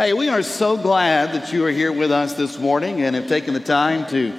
Hey, we are so glad that you are here with us this morning and have taken the time to,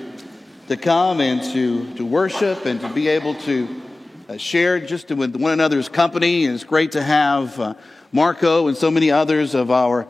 to come and to, to worship and to be able to uh, share just with one another's company. And it's great to have uh, Marco and so many others of our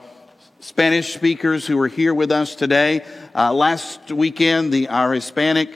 Spanish speakers who are here with us today. Uh, last weekend, the, our Hispanic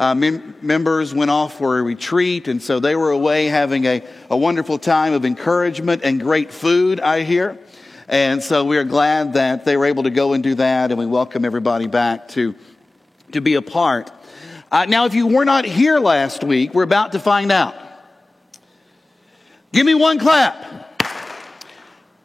uh, mem- members went off for a retreat, and so they were away having a, a wonderful time of encouragement and great food, I hear. And so we are glad that they were able to go and do that, and we welcome everybody back to, to be a part. Uh, now, if you were not here last week, we're about to find out. Give me one clap.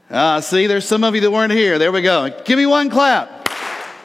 Uh, see, there's some of you that weren't here. There we go. Give me one clap.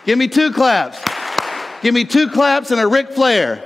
Give me two claps. Give me two claps and a Ric Flair.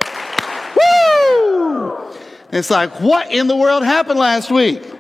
Woo! It's like, what in the world happened last week?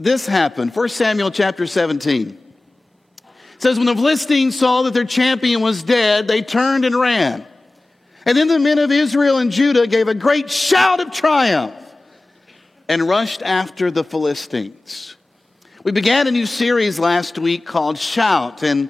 This happened. 1 Samuel chapter 17. It says, When the Philistines saw that their champion was dead, they turned and ran. And then the men of Israel and Judah gave a great shout of triumph and rushed after the Philistines. We began a new series last week called Shout, and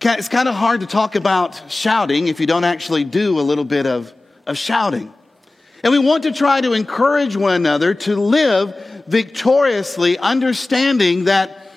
it's kind of hard to talk about shouting if you don't actually do a little bit of, of shouting. And we want to try to encourage one another to live victoriously, understanding that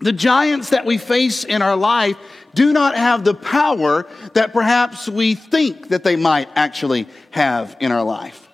the giants that we face in our life do not have the power that perhaps we think that they might actually have in our life.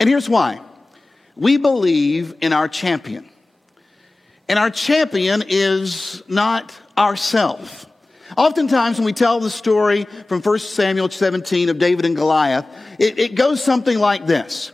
And here's why we believe in our champion. And our champion is not ourself. Oftentimes, when we tell the story from 1 Samuel 17 of David and Goliath, it, it goes something like this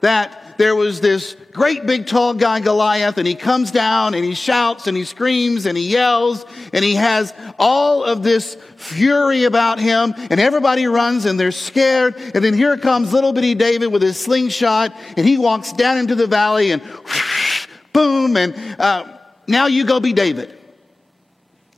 that there was this great big tall guy, Goliath, and he comes down and he shouts and he screams and he yells and he has all of this fury about him and everybody runs and they're scared. And then here comes little bitty David with his slingshot and he walks down into the valley and whoosh, boom. And uh, now you go be David.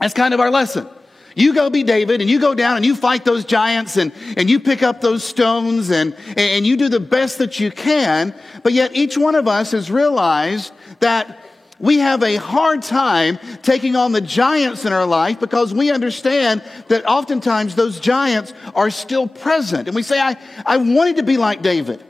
That's kind of our lesson. You go be David and you go down and you fight those giants and, and you pick up those stones and, and you do the best that you can. But yet each one of us has realized that we have a hard time taking on the giants in our life because we understand that oftentimes those giants are still present. And we say, I, I wanted to be like David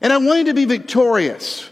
and I wanted to be victorious.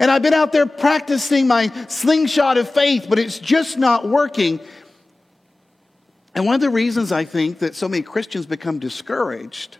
And I've been out there practicing my slingshot of faith, but it's just not working. And one of the reasons I think that so many Christians become discouraged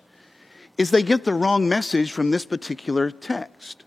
is they get the wrong message from this particular text.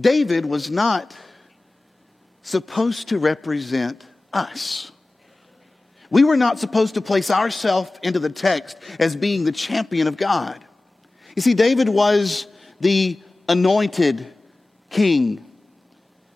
David was not supposed to represent us. We were not supposed to place ourselves into the text as being the champion of God. You see, David was the anointed king.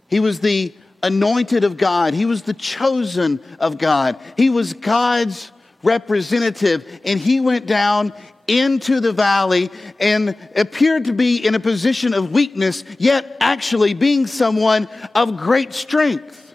He was the anointed of God. He was the chosen of God. He was God's representative. And he went down into the valley and appeared to be in a position of weakness, yet actually being someone of great strength.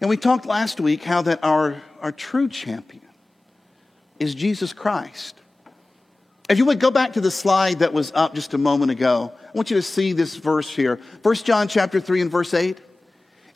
And we talked last week how that our, our true champion is Jesus Christ. If you would go back to the slide that was up just a moment ago, I want you to see this verse here. 1 John chapter 3 and verse 8.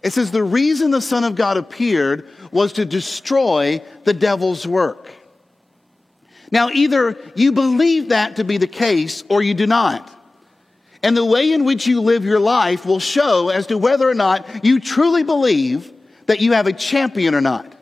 It says, The reason the Son of God appeared was to destroy the devil's work. Now, either you believe that to be the case or you do not. And the way in which you live your life will show as to whether or not you truly believe that you have a champion or not.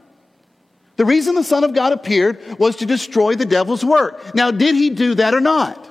The reason the Son of God appeared was to destroy the devil's work. Now, did he do that or not?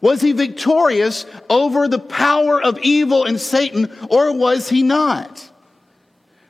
Was he victorious over the power of evil and Satan, or was he not?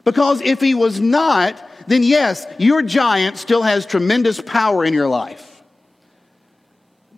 Because if he was not, then yes, your giant still has tremendous power in your life.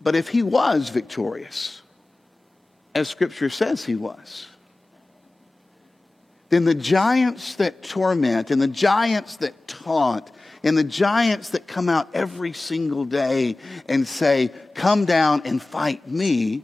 But if he was victorious, as Scripture says he was, then the giants that torment and the giants that taunt and the giants that come out every single day and say, Come down and fight me,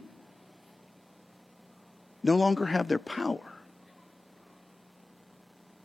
no longer have their power.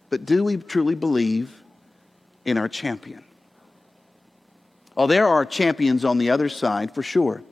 But do we truly believe in our champion? Oh, there are champions on the other side for sure.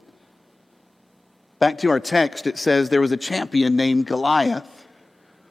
Back to our text, it says there was a champion named Goliath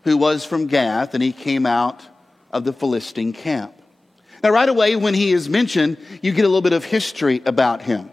who was from Gath, and he came out of the Philistine camp. Now, right away, when he is mentioned, you get a little bit of history about him.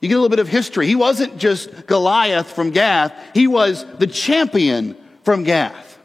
You get a little bit of history. He wasn't just Goliath from Gath, he was the champion from Gath.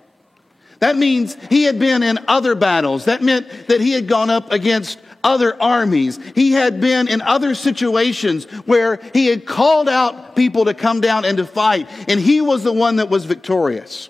That means he had been in other battles. That meant that he had gone up against other armies. He had been in other situations where he had called out people to come down and to fight, and he was the one that was victorious.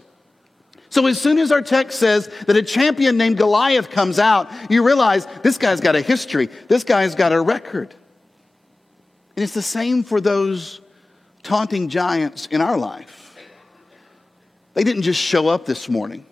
So as soon as our text says that a champion named Goliath comes out, you realize this guy's got a history. This guy's got a record. And it's the same for those taunting giants in our life. They didn't just show up this morning.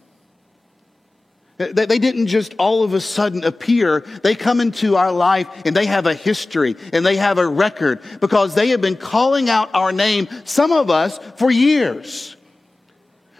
They didn't just all of a sudden appear. They come into our life and they have a history and they have a record because they have been calling out our name, some of us, for years.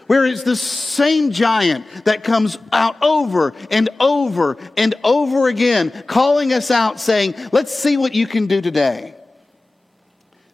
Where it's the same giant that comes out over and over and over again, calling us out, saying, Let's see what you can do today.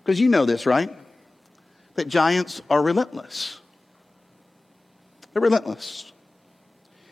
Because you know this, right? That giants are relentless. They're relentless.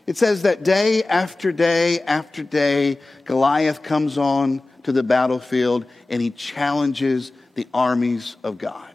It says that day after day after day, Goliath comes on to the battlefield and he challenges the armies of God.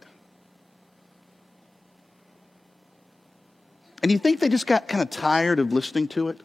And do you think they just got kind of tired of listening to it? Do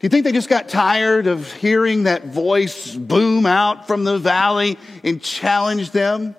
you think they just got tired of hearing that voice boom out from the valley and challenge them? Do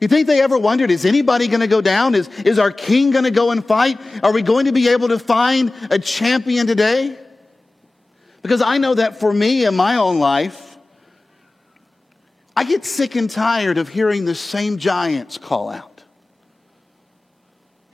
you think they ever wondered, is anybody going to go down? Is, is our king going to go and fight? Are we going to be able to find a champion today? Because I know that for me in my own life, I get sick and tired of hearing the same giants call out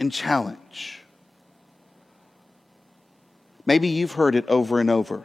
and challenge. Maybe you've heard it over and over.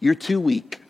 You're too weak.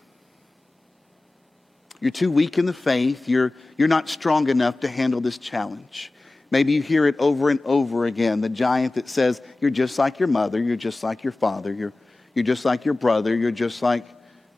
You're too weak in the faith. You're, you're not strong enough to handle this challenge. Maybe you hear it over and over again the giant that says, You're just like your mother, you're just like your father, you're, you're just like your brother, you're just like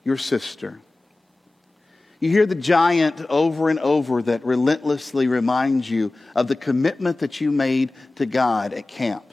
your sister. You hear the giant over and over that relentlessly reminds you of the commitment that you made to God at camp,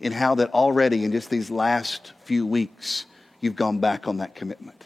and how that already in just these last few weeks, you've gone back on that commitment.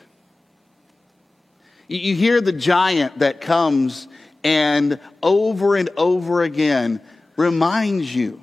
You hear the giant that comes and over and over again reminds you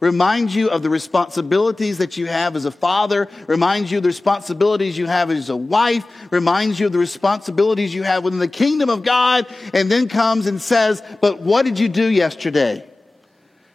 reminds you of the responsibilities that you have as a father, reminds you of the responsibilities you have as a wife, reminds you of the responsibilities you have within the kingdom of God, and then comes and says, But what did you do yesterday?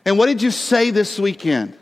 And what did you say this weekend?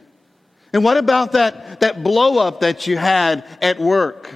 And what about that, that blow up that you had at work?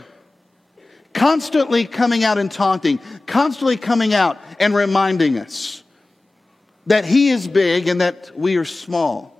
constantly coming out and taunting, constantly coming out and reminding us that He is big and that we are small.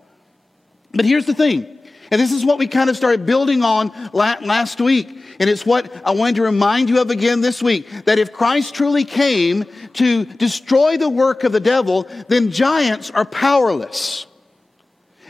But here's the thing, and this is what we kind of started building on last week, and it's what I wanted to remind you of again this week that if Christ truly came to destroy the work of the devil, then giants are powerless.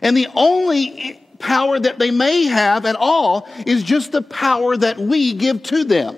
And the only power that they may have at all is just the power that we give to them.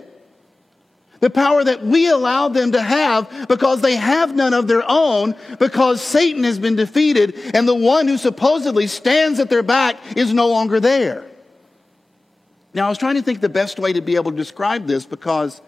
The power that we allow them to have because they have none of their own, because Satan has been defeated and the one who supposedly stands at their back is no longer there. Now, I was trying to think the best way to be able to describe this because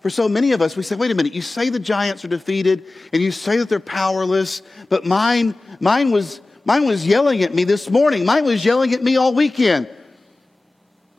for so many of us, we say, wait a minute, you say the giants are defeated and you say that they're powerless, but mine, mine was, mine was yelling at me this morning. Mine was yelling at me all weekend.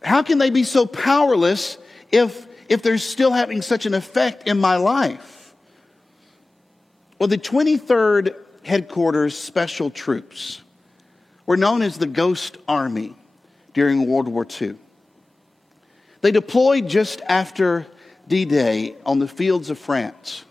How can they be so powerless if if they're still having such an effect in my life? Well, the 23rd Headquarters Special Troops were known as the Ghost Army during World War II. They deployed just after D Day on the fields of France.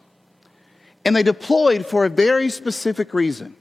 And they deployed for a very specific reason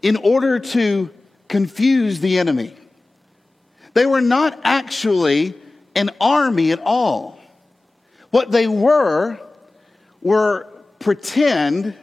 in order to confuse the enemy. They were not actually an army at all. What they were were pretend,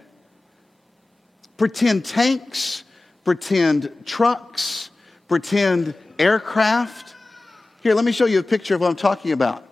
pretend tanks, pretend trucks, pretend aircraft. Here, let me show you a picture of what I'm talking about.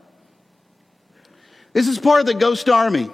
This is part of the Ghost Army.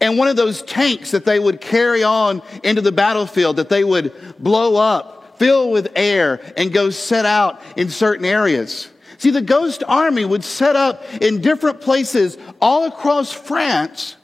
and one of those tanks that they would carry on into the battlefield that they would blow up, fill with air, and go set out in certain areas. See, the ghost army would set up in different places all across France,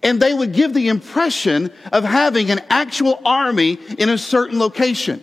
and they would give the impression of having an actual army in a certain location.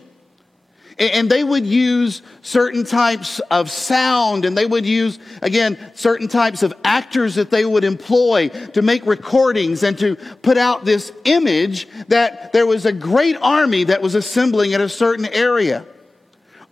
And they would use certain types of sound, and they would use, again, certain types of actors that they would employ to make recordings and to put out this image that there was a great army that was assembling at a certain area.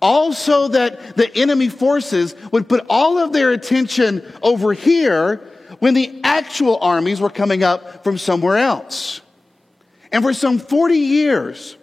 Also, that the enemy forces would put all of their attention over here when the actual armies were coming up from somewhere else. And for some 40 years,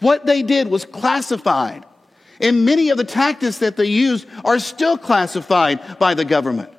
what they did was classified. And many of the tactics that they used are still classified by the government.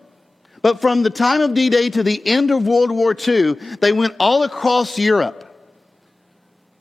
But from the time of D Day to the end of World War II, they went all across Europe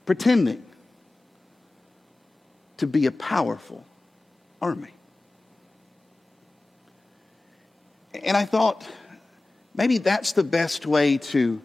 pretending to be a powerful army. And I thought maybe that's the best way to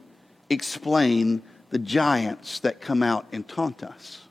explain the giants that come out and taunt us.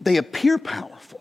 They appear powerful.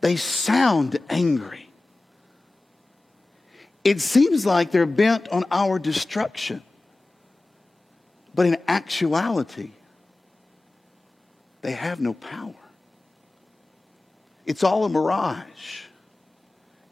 They sound angry. It seems like they're bent on our destruction. But in actuality, they have no power. It's all a mirage.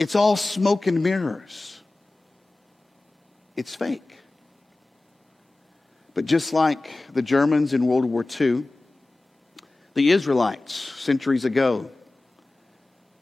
It's all smoke and mirrors. It's fake. But just like the Germans in World War II, the Israelites, centuries ago,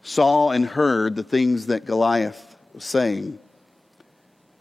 saw and heard the things that Goliath was saying,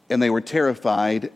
and they were terrified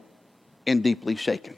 and deeply shaken.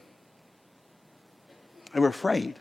Were afraid.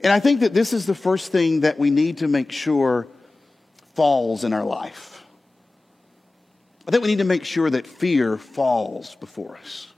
And I think that this is the first thing that we need to make sure falls in our life. I think we need to make sure that fear falls before us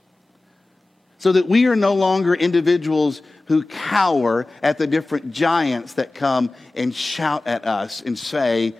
so that we are no longer individuals who cower at the different giants that come and shout at us and say,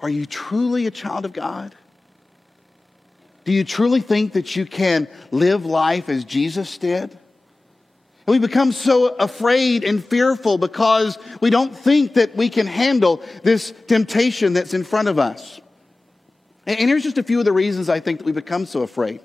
Are you truly a child of God? Do you truly think that you can live life as Jesus did? We become so afraid and fearful because we don't think that we can handle this temptation that's in front of us. And here's just a few of the reasons I think that we become so afraid.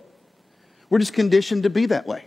We're just conditioned to be that way.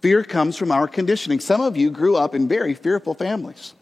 Fear comes from our conditioning. Some of you grew up in very fearful families.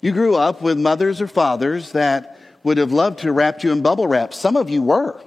You grew up with mothers or fathers that would have loved to wrap you in bubble wrap. Some of you were.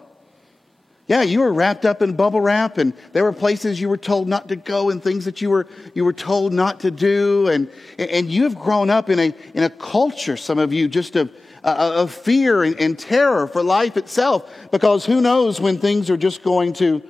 Yeah, you were wrapped up in bubble wrap, and there were places you were told not to go, and things that you were you were told not to do, and and you have grown up in a in a culture. Some of you just of uh, of fear and, and terror for life itself, because who knows when things are just going to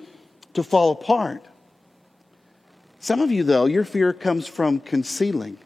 to fall apart. Some of you, though, your fear comes from concealing.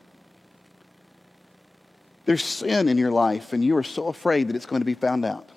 There's sin in your life, and you are so afraid that it's going to be found out.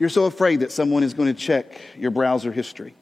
You're so afraid that someone is going to check your browser history.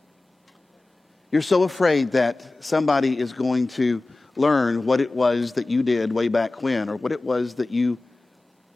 You're so afraid that somebody is going to learn what it was that you did way back when or what it was that you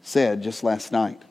said just last night.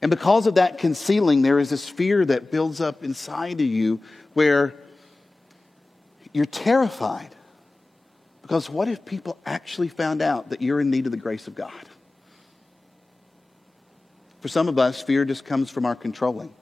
And because of that concealing, there is this fear that builds up inside of you where you're terrified. Because what if people actually found out that you're in need of the grace of God? For some of us, fear just comes from our controlling.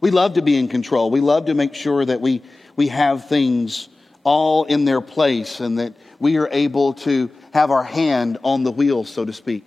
We love to be in control. We love to make sure that we, we have things all in their place and that we are able to have our hand on the wheel, so to speak.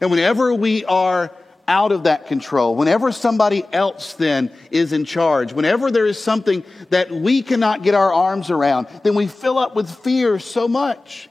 And whenever we are out of that control, whenever somebody else then is in charge, whenever there is something that we cannot get our arms around, then we fill up with fear so much.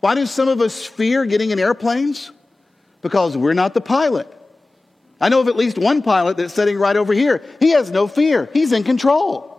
Why do some of us fear getting in airplanes? Because we're not the pilot. I know of at least one pilot that's sitting right over here. He has no fear, he's in control.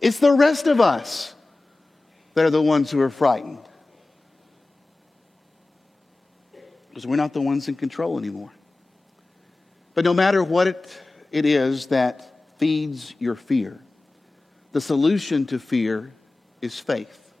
It's the rest of us that are the ones who are frightened. Because we're not the ones in control anymore. But no matter what it, it is that feeds your fear, the solution to fear is faith.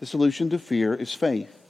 The solution to fear is faith.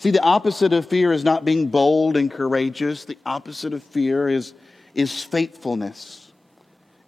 See, the opposite of fear is not being bold and courageous. The opposite of fear is, is faithfulness.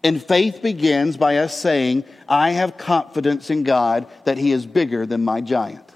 And faith begins by us saying, I have confidence in God that He is bigger than my giant.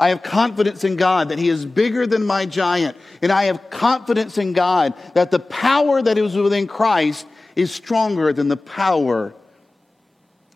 I have confidence in God that He is bigger than my giant. And I have confidence in God that the power that is within Christ is stronger than the power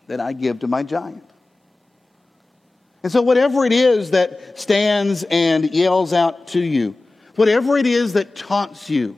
that I give to my giant. And so, whatever it is that stands and yells out to you, whatever it is that taunts you,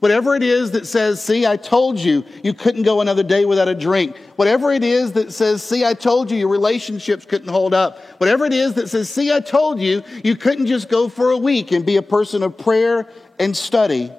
Whatever it is that says, see, I told you you couldn't go another day without a drink. Whatever it is that says, see, I told you your relationships couldn't hold up. Whatever it is that says, see, I told you you couldn't just go for a week and be a person of prayer and study.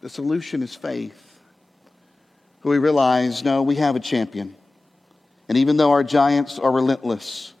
The solution is faith. Who We realize, no, we have a champion. And even though our giants are relentless,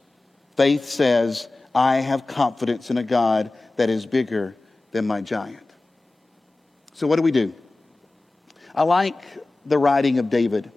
faith says, I have confidence in a God that is bigger than my giant. So, what do we do? I like the writing of David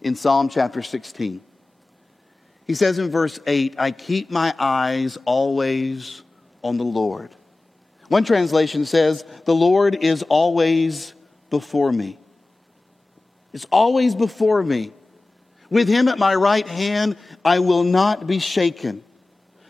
in Psalm chapter 16. He says in verse 8, I keep my eyes always on the Lord. One translation says, The Lord is always before me. It's always before me. With him at my right hand, I will not be shaken.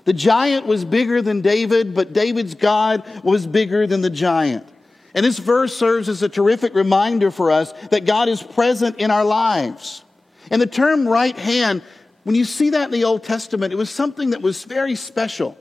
The giant was bigger than David, but David's God was bigger than the giant. And this verse serves as a terrific reminder for us that God is present in our lives. And the term right hand, when you see that in the Old Testament, it was something that was very special.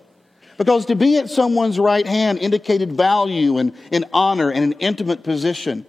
Because to be at someone's right hand indicated value and, and honor and an intimate position.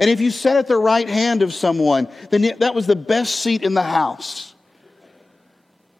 And if you sat at the right hand of someone, then that was the best seat in the house.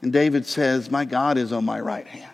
And David says, My God is on my right hand.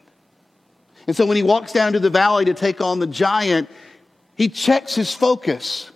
And so when he walks down to the valley to take on the giant, he checks his focus.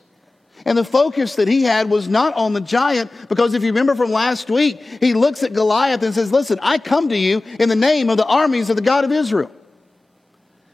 And the focus that he had was not on the giant, because if you remember from last week, he looks at Goliath and says, Listen, I come to you in the name of the armies of the God of Israel.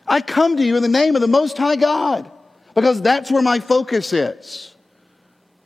I come to you in the name of the Most High God, because that's where my focus is.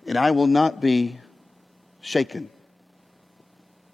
And I will not be shaken.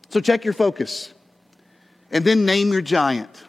So check your focus and then name your giant.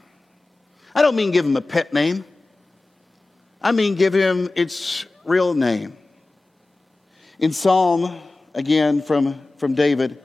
I don't mean give him a pet name, I mean give him its real name. In Psalm, again from, from David,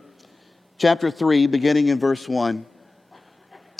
chapter 3, beginning in verse 1,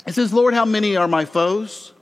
it says, Lord, how many are my foes?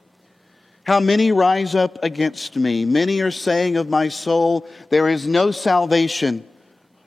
How many rise up against me? Many are saying of my soul, There is no salvation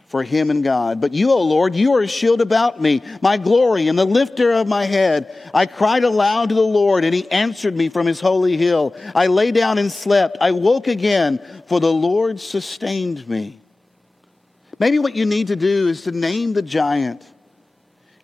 for him and God. But you, O Lord, you are a shield about me, my glory and the lifter of my head. I cried aloud to the Lord, and he answered me from his holy hill. I lay down and slept. I woke again, for the Lord sustained me. Maybe what you need to do is to name the giant.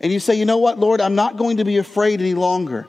And you say, you know what, Lord, I'm not going to be afraid any longer.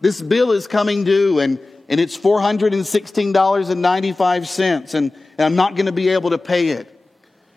This bill is coming due, and, and it's $416.95, and, and I'm not going to be able to pay it.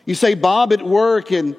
You say Bob at work and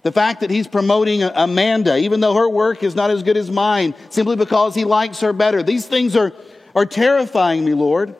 the fact that he's promoting Amanda, even though her work is not as good as mine, simply because he likes her better. These things are, are terrifying me, Lord.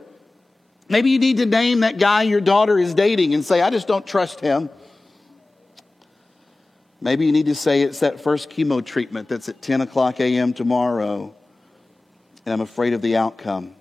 Maybe you need to name that guy your daughter is dating and say, I just don't trust him. Maybe you need to say it's that first chemo treatment that's at 10 o'clock a.m. tomorrow, and I'm afraid of the outcome.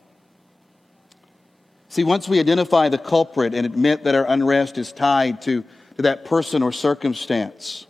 See, once we identify the culprit and admit that our unrest is tied to, to that person or circumstance,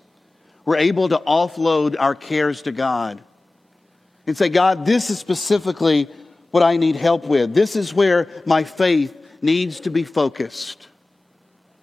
we're able to offload our cares to God and say, God, this is specifically what I need help with. This is where my faith needs to be focused.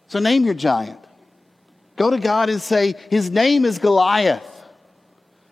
So name your giant. Go to God and say, His name is Goliath,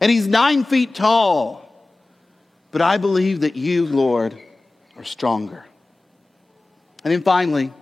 and he's nine feet tall. But I believe that you, Lord, are stronger. And then finally,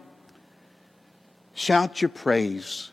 shout your praise.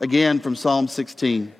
Again from Psalm 16.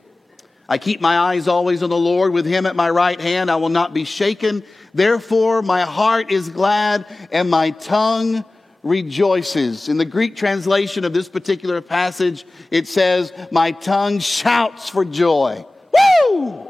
I keep my eyes always on the Lord. With him at my right hand, I will not be shaken. Therefore, my heart is glad and my tongue rejoices. In the Greek translation of this particular passage, it says, My tongue shouts for joy. Woo!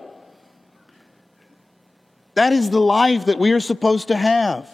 That is the life that we are supposed to have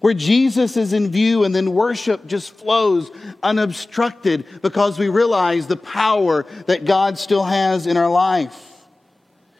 where Jesus is in view and then worship just flows unobstructed because we realize the power that God still has in our life.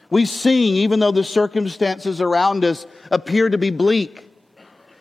We sing even though the circumstances around us appear to be bleak.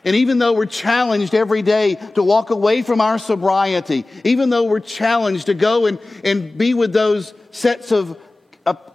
And even though we're challenged every day to walk away from our sobriety, even though we're challenged to go and, and be with those sets of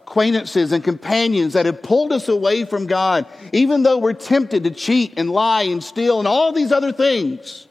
acquaintances and companions that have pulled us away from God, even though we're tempted to cheat and lie and steal and all these other things,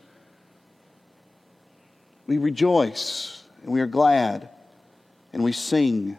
we rejoice and we are glad and we sing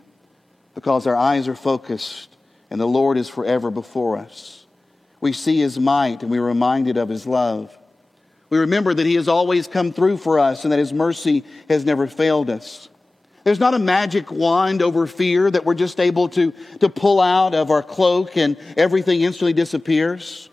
because our eyes are focused and the Lord is forever before us. We see his might and we're reminded of his love. We remember that he has always come through for us and that his mercy has never failed us. There's not a magic wand over fear that we're just able to, to pull out of our cloak and everything instantly disappears.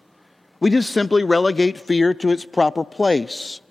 We just simply relegate fear to its proper place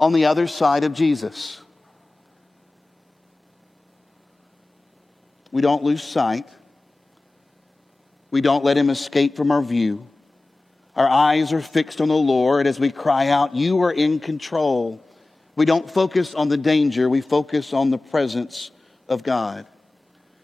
on the other side of Jesus. We don't lose sight. We don't let him escape from our view. Our eyes are fixed on the Lord as we cry out, You are in control. We don't focus on the danger, we focus on the presence of God.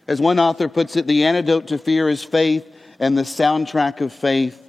As one author puts it, the antidote to fear is faith, and the soundtrack of faith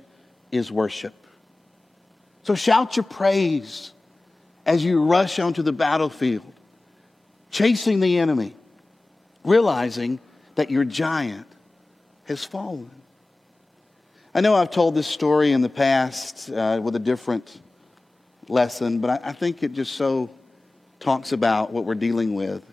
is worship. So shout your praise as you rush onto the battlefield, chasing the enemy, realizing that your giant has fallen. I know I've told this story in the past uh, with a different lesson, but I, I think it just so talks about what we're dealing with.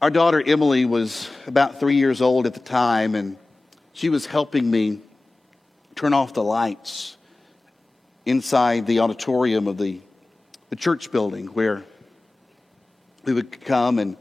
Our daughter Emily was about three years old at the time, and she was helping me turn off the lights inside the auditorium of the, the church building where we would come and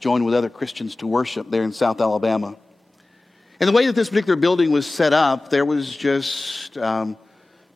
join with other Christians to worship there in South Alabama. And the way that this particular building was set up, there was just um,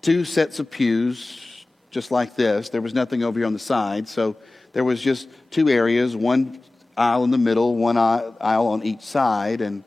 two sets of pews, just like this. There was nothing over here on the side. So there was just two areas, one aisle in the middle, one aisle on each side. And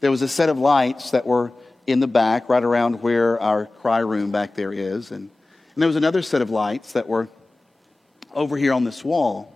there was a set of lights that were in the back, right around where our cry room back there is. And, and there was another set of lights that were over here on this wall.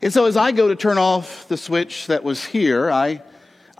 And so as I go to turn off the switch that was here, I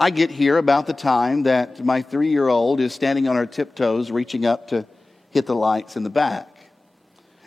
I get here about the time that my three year old is standing on her tiptoes, reaching up to hit the lights in the back.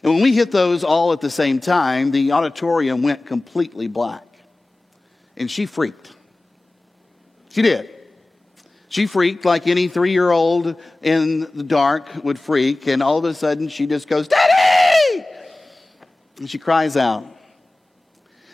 And when we hit those all at the same time, the auditorium went completely black. And she freaked. She did. She freaked like any three year old in the dark would freak. And all of a sudden, she just goes, Daddy! And she cries out.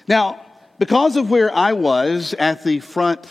Now, because of where I was at the front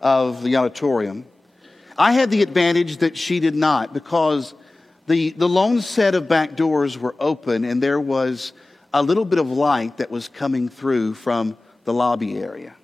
of the auditorium. I had the advantage that she did not because the, the lone set of back doors were open and there was a little bit of light that was coming through from the lobby area.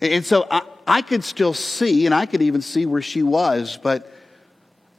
And so I, I could still see, and I could even see where she was, but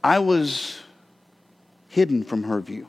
I was hidden from her view.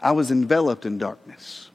I was enveloped in darkness.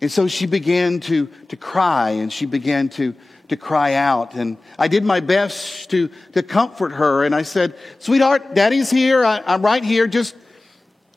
And so she began to, to cry and she began to, to cry out. And I did my best to, to comfort her. And I said, Sweetheart, daddy's here. I, I'm right here. Just,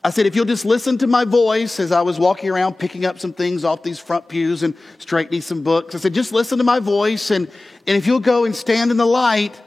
I said, if you'll just listen to my voice as I was walking around picking up some things off these front pews and straightening some books, I said, just listen to my voice. And, and if you'll go and stand in the light,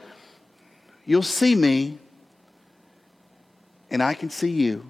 you'll see me and I can see you.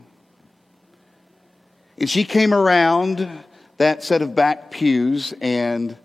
And she came around that set of back pews and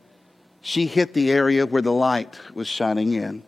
she hit the area where the light was shining in.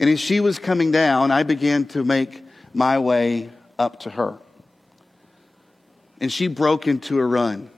And as she was coming down, I began to make my way up to her. And she broke into a run.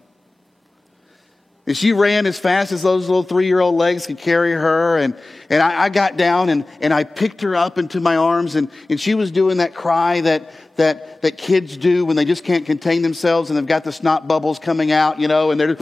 And she ran as fast as those little three year old legs could carry her. And, and I, I, got down and, and I picked her up into my arms. And, and she was doing that cry that, that, that kids do when they just can't contain themselves and they've got the snot bubbles coming out, you know, and they're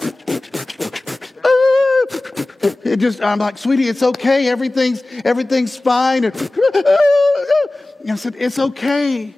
it just, I'm like, sweetie, it's okay. Everything's, everything's fine. And I said, it's okay.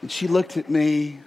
And she looked at me,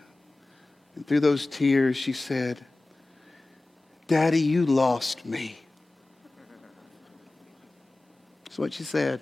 and through those tears, she said, Daddy, you lost me. That's what she said.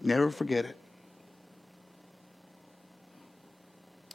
Never forget it.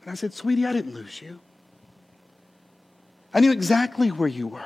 And I said, Sweetie, I didn't lose you. I knew exactly where you were.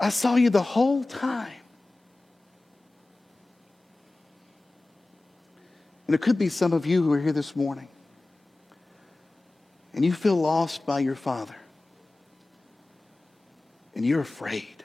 I saw you the whole time. And it could be some of you who are here this morning and you feel lost by your father and you're afraid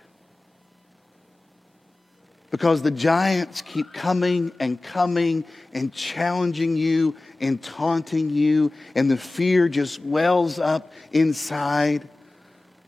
because the giants keep coming and coming and challenging you and taunting you, and the fear just wells up inside.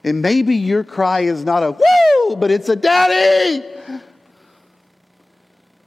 And maybe your cry is not a woo, but it's a daddy.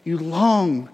You long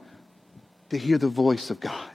to hear the voice of God.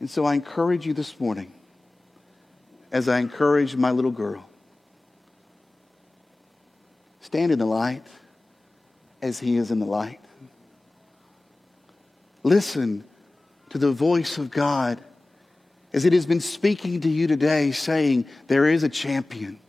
And so I encourage you this morning, as I encourage my little girl, stand in the light as he is in the light. Listen to the voice of God as it has been speaking to you today, saying, There is a champion.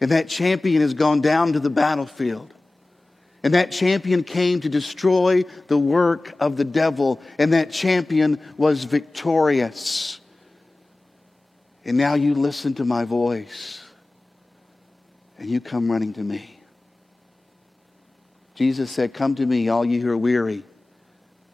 And that champion has gone down to the battlefield. And that champion came to destroy the work of the devil. And that champion was victorious. And now you listen to my voice and you come running to me. Jesus said, Come to me, all you who are weary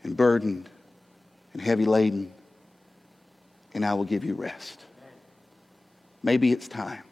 and burdened and heavy laden, and I will give you rest. Maybe it's time.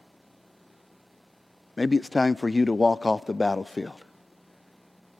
Maybe it's time for you to walk off the battlefield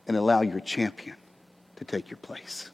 and allow your champion to take your place.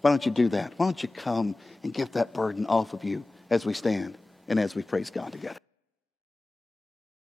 Why don't you do that? Why don't you come and get that burden off of you as we stand and as we praise God together?